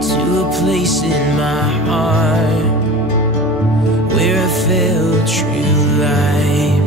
to a place in my heart where I felt true light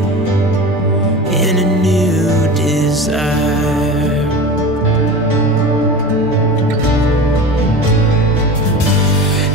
and a new desire.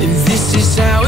And this is how.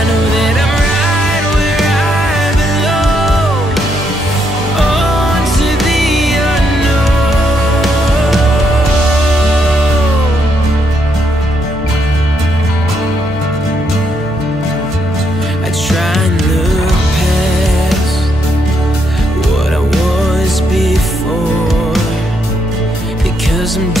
some.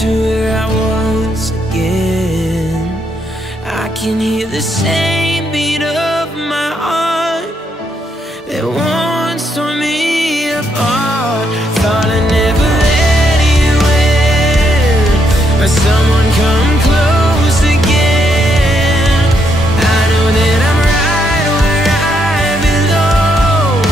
to where I was again. I can hear the same